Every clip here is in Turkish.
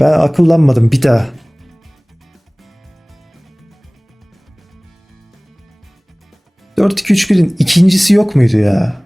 Ben akıllanmadım bir daha. Dört 2 3 1'in ikincisi yok muydu ya?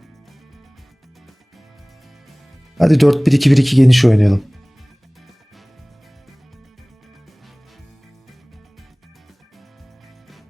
Hadi 4 1 2 1 2 geniş oynayalım.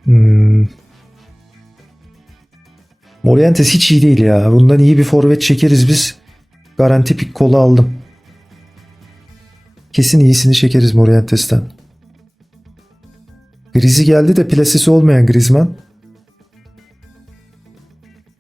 Hmm. Morientes hiç iyi değil ya. Bundan iyi bir forvet çekeriz biz. Garanti pik kola aldım. Kesin iyisini çekeriz Morientes'ten. Grizi geldi de plasesi olmayan Griezmann.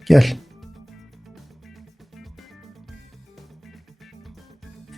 Gel.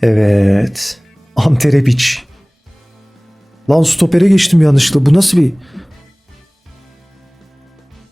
Evet. Ante Rebic. Lan stopere geçtim yanlışlıkla. Bu nasıl bir...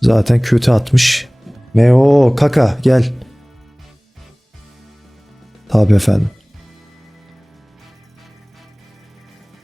Zaten kötü atmış. Meo kaka gel. Tabi efendim.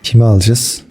Kimi alacağız?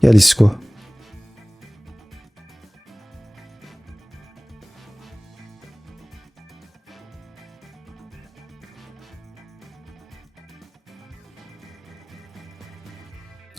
Gel Isco.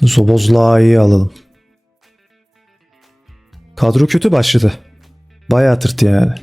Zobozla'yı alalım. Kadro kötü başladı. Bayağı tırtı yani.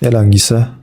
Gel Angisa.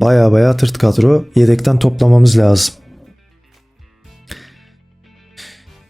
Baya baya tırt kadro. Yedekten toplamamız lazım.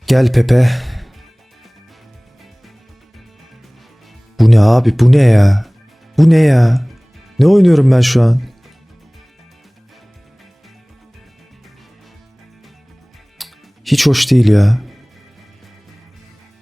Gel Pepe. Bu ne abi? Bu ne ya? Bu ne ya? Ne oynuyorum ben şu an? Hiç hoş değil ya.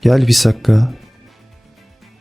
Gel bir dakika.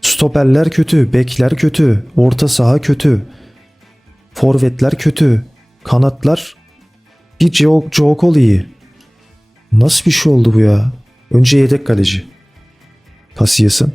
Stoperler kötü, bekler kötü, orta saha kötü. Forvetler kötü. Kanatlar bir Joe, Joe Cole iyi. Nasıl bir şey oldu bu ya? Önce yedek kaleci. Casillas'ın.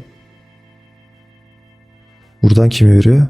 Buradan kimi veriyor?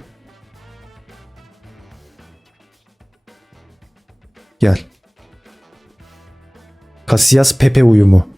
Gel. Casillas Pepe uyumu.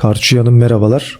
Karçıya'nın merhabalar.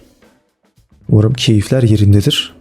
Umarım keyifler yerindedir.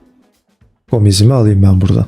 Gomez'imi alayım ben buradan.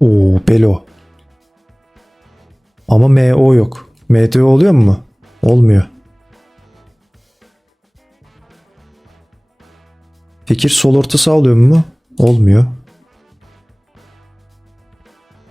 Oo Belo. Ama MO yok. MTO oluyor mu? Olmuyor. Fikir sol orta sağlıyor mu? Olmuyor.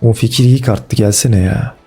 O fikir iyi karttı gelsene ya.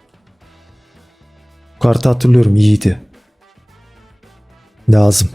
Kartı hatırlıyorum iyiydi. Lazım.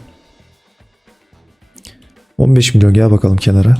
15 milyon gel bakalım kenara.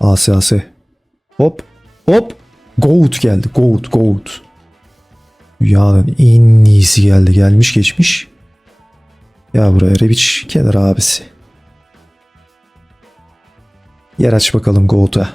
AS AS. Hop hop. Goat geldi. Goat Goat. Dünyanın en iyisi geldi. Gelmiş geçmiş. Ya buraya Rebic kenara abisi. Yer aç bakalım Goat'a.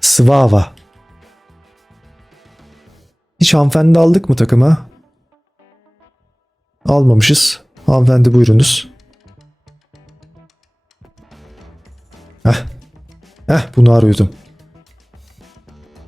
Svava. Hiç hanımefendi aldık mı takıma? Almamışız. Hanımefendi buyurunuz. Heh. Heh bunu arıyordum.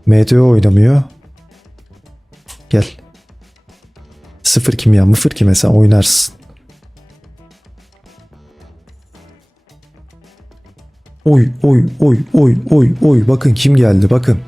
MTO oynamıyor. Gel. Sıfır kimya mıfır kime sen oynarsın. Oy oy oy oy oy oy bakın kim geldi bakın.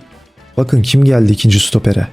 Bakın kim geldi ikinci stopere.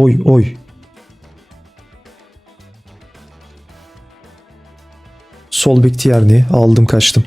Oy oy. Sol bek Tierney aldım kaçtım.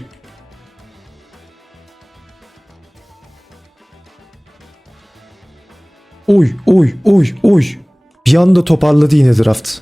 Oy oy oy oy. Bir anda toparladı yine draft.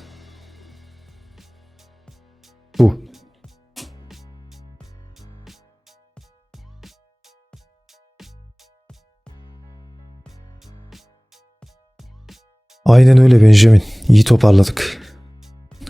Aynen öyle Benjamin. İyi toparladık.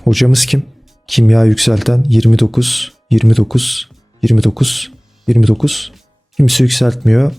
Hocamız kim? Kimya yükselten 29, 29, 29, 29. Kimse yükseltmiyor.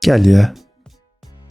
Gel ya.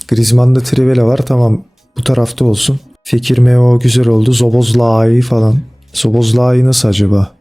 Griezmann'da Trivela var. Tamam bu tarafta olsun. Fekir Meo güzel oldu. Zobozlai falan. Zobozlai nasıl acaba?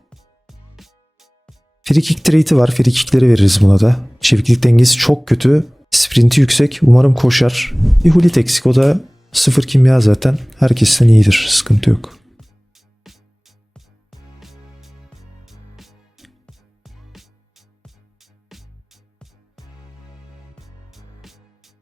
Free kick trade'i var. Free kick'leri veririz buna da. Çeviklik dengesi çok kötü. Sprinti yüksek. Umarım koşar. Bir Hulit eksik. O da sıfır kimya zaten. Herkesten iyidir. Sıkıntı yok.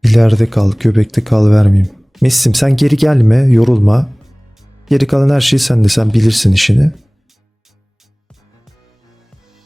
İleride kal, göbekte kal vermeyeyim. Messim sen geri gelme, yorulma. Geri kalan her şey sende, sen bilirsin işini.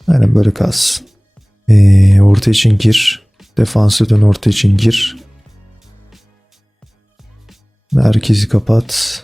Aynen böyle kalsın. Ee, orta için gir. Defansı dön orta için gir. Merkezi kapat.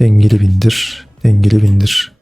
Dengeli bindir. Dengeli bindir.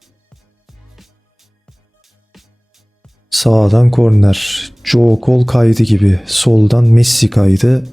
Sağdan korner. Joe Cole kaydı gibi. Soldan Messi kaydı.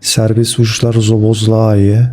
Serbest vuruşlar Zobozlai'ye.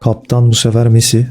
Kaptan bu sefer Messi.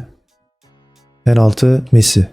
Penaltı Messi.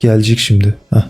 Gelecek şimdi. Heh.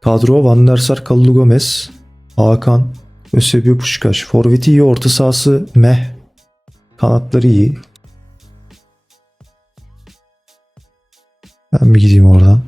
Kadro Van der Sar, Kalulu Gomez, Hakan, Ösebiyo Puşkaş. Forveti iyi, orta sahası meh. Kanatları iyi. Ben bir gideyim oradan.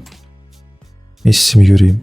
Messi'mi göreyim.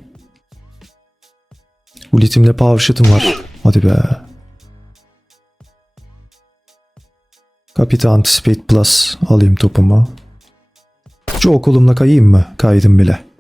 Ulitimle power var. Hadi be. Kapita Anticipate Plus alayım topumu. Şu okulumla kayayım mı? Kaydım bile.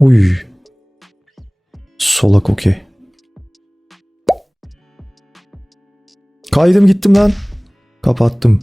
Uy. Solak okey. Kaydım gittim lan. Kapattım.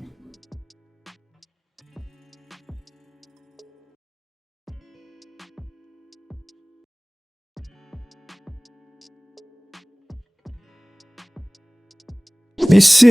Messi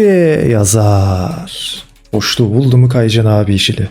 yazar. Boşluğu buldu mu Kaycan abi işili.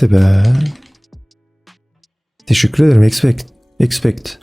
Hadi be. Teşekkür ederim. Expect. Expect.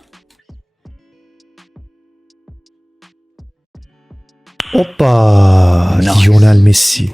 Hoppa. Nice. Lionel Messi.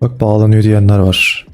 Bak bağlanıyor diyenler var.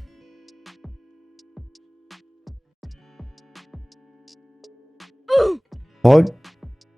Faul.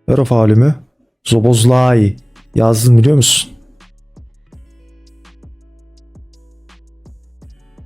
Ver o faulümü. Zobozlai. Yazdın biliyor musun?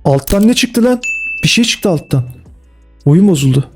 Alttan ne çıktı lan? Bir şey çıktı alttan. Oyun bozuldu.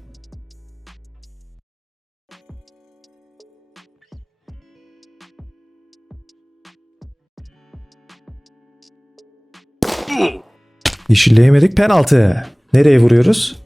Yeşilleyemedik. Penaltı. Nereye vuruyoruz?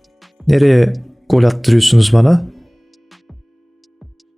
Nereye gol attırıyorsunuz bana?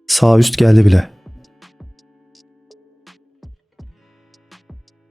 Sağ üst geldi bile.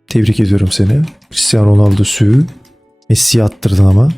Tebrik ediyorum seni. Cristiano Ronaldo sü. Attırdın ama.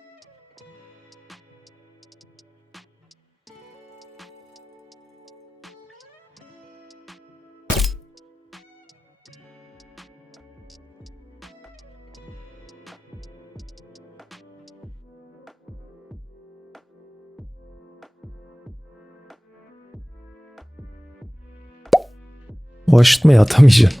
O aşıtmayı atamayacaksın.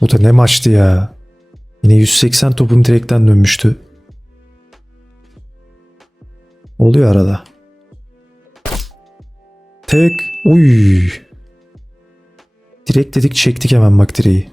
O da ne maçtı ya. Yine 180 topum direkten dönmüştü. Oluyor arada. Tek. Uy. Direkt dedik çektik hemen bak direği.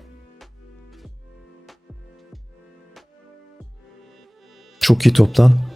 Çok iyi toptan.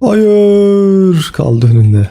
Hayır. Kaldı önünde.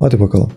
Hadi bakalım.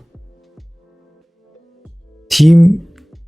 Team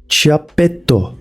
Chiappetto.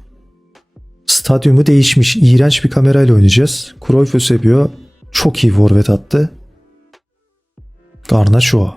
Stadyumu değişmiş. İğrenç bir kamerayla oynayacağız. Cruyff Eusebio çok iyi forvet attı. Garnacho.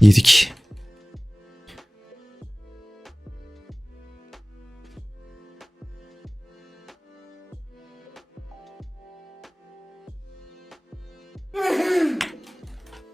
Yedik.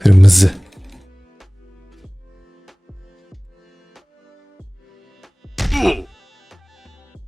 Kırmızı.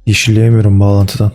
Yeşilleyemiyorum bağlantıdan.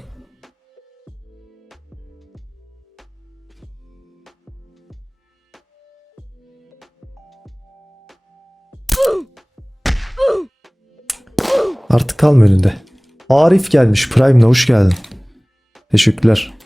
Artık kalma önünde. Arif gelmiş. Prime'la hoş geldin. Teşekkürler.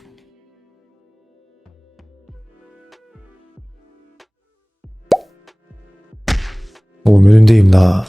Oğlum önündeyim daha.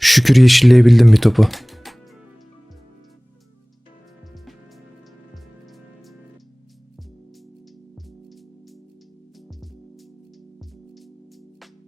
Şükür yeşilleyebildim bir topu.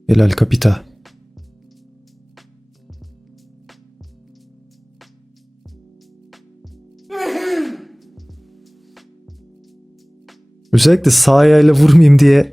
Helal kapita. Özellikle sağ ayağıyla vurmayayım diye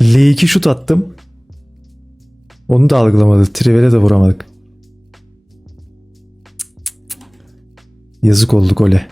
L2 şut attım. Onu da algılamadı. Trivele de vuramadık. Yazık oldu gole.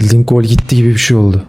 Bildiğin gol gitti gibi bir şey oldu.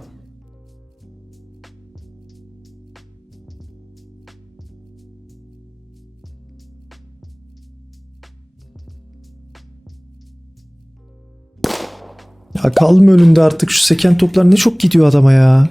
Ya kalma önünde artık şu seken toplar ne çok gidiyor adama ya.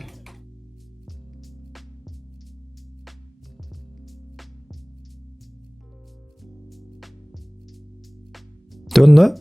Dön la.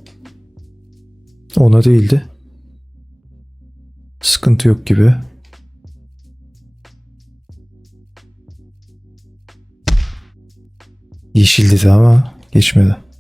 Ona değildi. Sıkıntı yok gibi. Yeşil dedi ama geçmedi.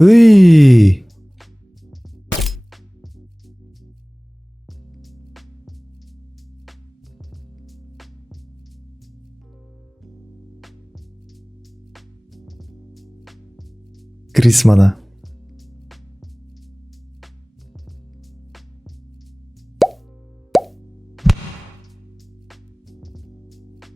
Уй! Крисмана.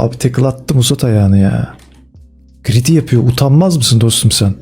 Abi tackle attım uzat ayağını ya. Gridi yapıyor. Utanmaz mısın dostum sen?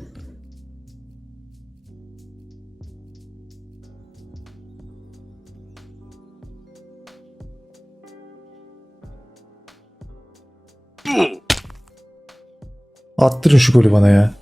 Attırın şu golü bana ya.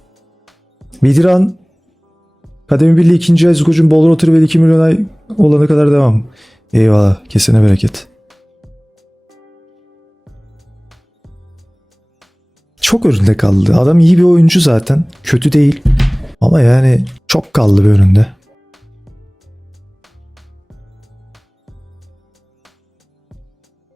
Midiran Kademi Birliği ikinci ay Zgocun bol rotörü ve 2 milyon ay olana kadar devam. Eyvallah. Kesene bereket. Çok önünde kaldı. Adam iyi bir oyuncu zaten. Kötü değil. Ama yani çok kaldı bir önünde.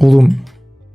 Oğlum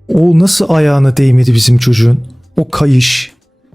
o nasıl ayağına değmedi bizim çocuğun? O kayış,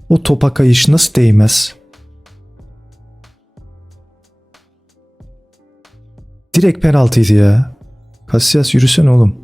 o topa kayış nasıl değmez? Direkt penaltıydı ya. Casillas yürüsene oğlum.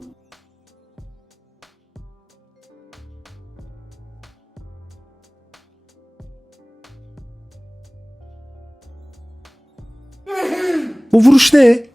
O vuruş ne?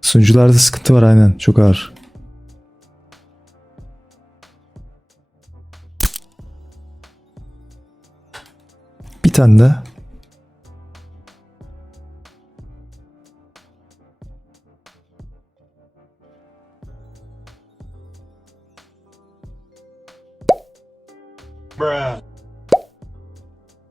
Sunucularda sıkıntı var aynen. Çok ağır. Bir tane de.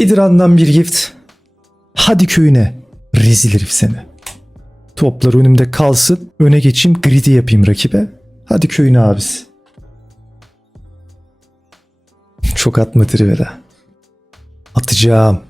Bidiran'dan bir gift. Hadi köyüne. Rezil herif seni. Toplar önümde kalsın. Öne geçeyim gridi yapayım rakibe. Hadi köyüne abisi. Çok atma trivele. Atacağım.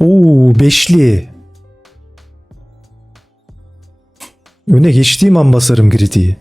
Oo beşli. Öne geçtiğim an basarım gridiyi.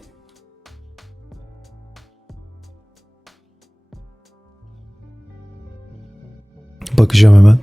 Bakacağım hemen.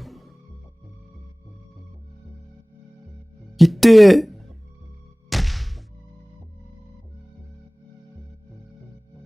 Gitti.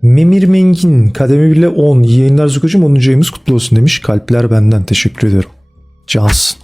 Memir Mengin kademe bile 10. İyi yayınlar Zuko'cum 10. ayımız kutlu olsun demiş. Kalpler benden. Teşekkür ediyorum. Cansın.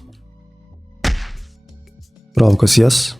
Bravo Casillas.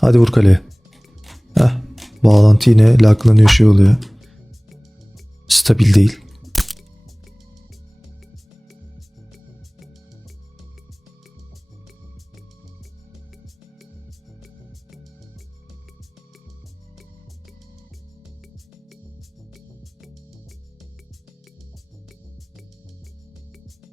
Hadi vur kaleye. Heh. Bağlantı yine laglanıyor şey oluyor. Stabil değil.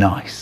Nice.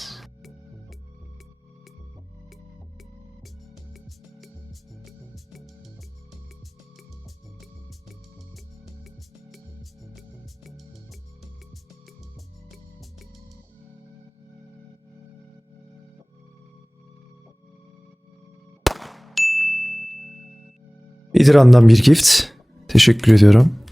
İdran'dan bir gift. Teşekkür ediyorum.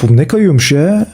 Kafum ne kayıyormuş ya?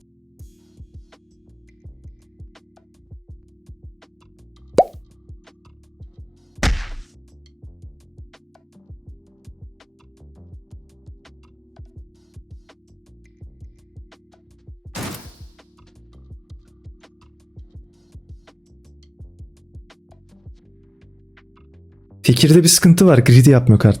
Fikirde bir sıkıntı var. Greedy yapmıyor kart.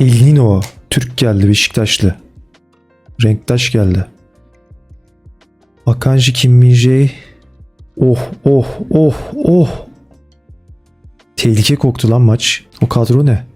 Elnino. Türk geldi. Beşiktaşlı. Renktaş geldi. Akanji Kim Min-jae. Oh oh oh oh. Tehlike koktu lan maç. O kadro ne?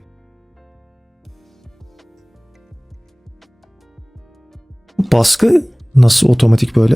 Baskı nasıl otomatik böyle?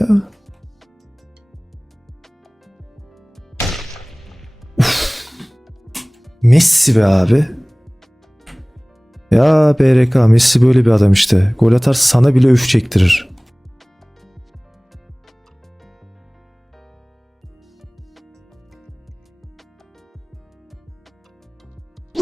Uf. Messi be abi. Ya BRK Messi böyle bir adam işte. Gol atar sana bile öf çektirir.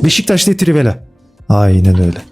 Beşiktaş'ta Trivela. Aynen öyle.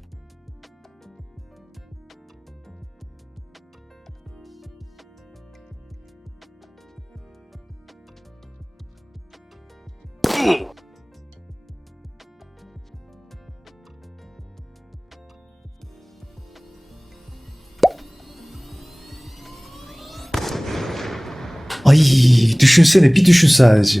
Düşünsene bir düşün sadece.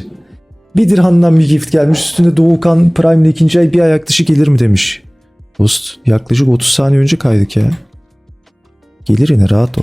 Bir dirhandan bir gift gelmiş üstünde Doğukan Prime'le ikinci ay bir ayak dışı gelir mi demiş. Dost yaklaşık 30 saniye önce kaydık ya. Gelir yine rahat ol.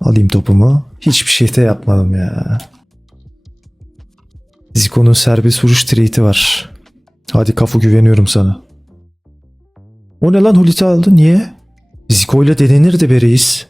Alayım topumu. Hiçbir şey de yapmadım ya. Zico'nun serbest vuruş trade'i var. Hadi kafu güveniyorum sana. O ne lan Hulit'i aldı niye? Zico ile denenir de be reis.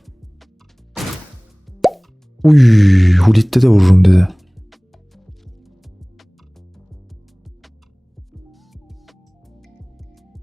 Uy, Hulit'te de vururum dedi.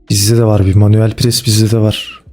Bizde de var bir manuel pres bizde de var.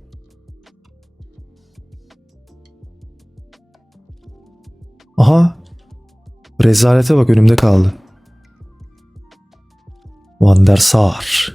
Aha. Rezalete bak önümde kaldı. Van der Sar.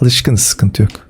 Alışkınız sıkıntı yok.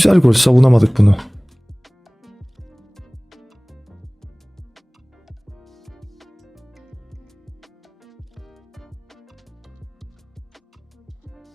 Güzel gol savunamadık bunu.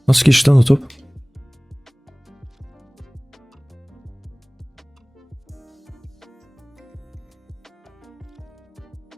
Nasıl geçti lan o top?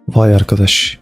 Vay arkadaş.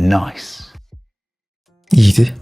Nice. İyiydi.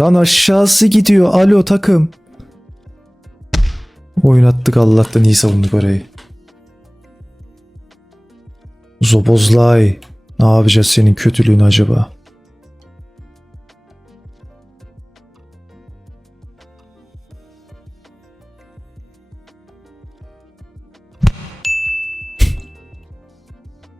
Lan aşağısı gidiyor. Alo takım. Oynattık Allah'tan iyi savunduk orayı. Zobozlay. Ne yapacağız senin kötülüğünü acaba?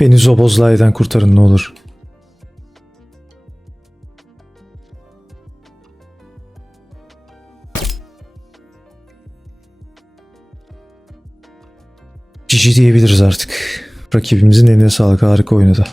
Beni Zobozlay'dan kurtarın ne olur. GG diyebiliriz artık. Rakibimizin eline sağlık harika oynadı.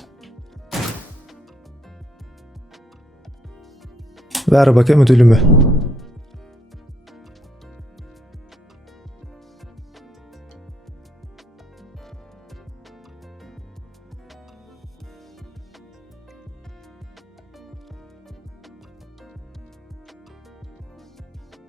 Ver bakayım ödülümü.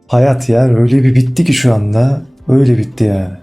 Hayat ya öyle bir bitti ki şu anda. Öyle bitti yani.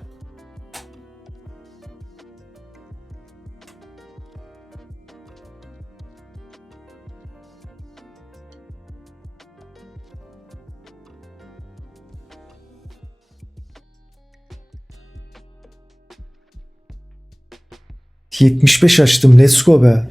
...75 açtım. Let's go be.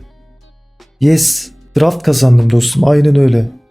Yes. Draft kazandım dostum. Aynen öyle.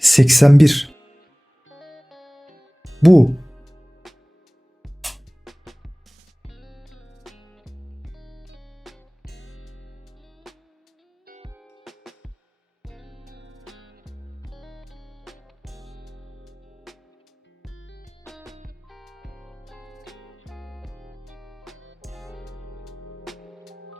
Seksen bir. Bu.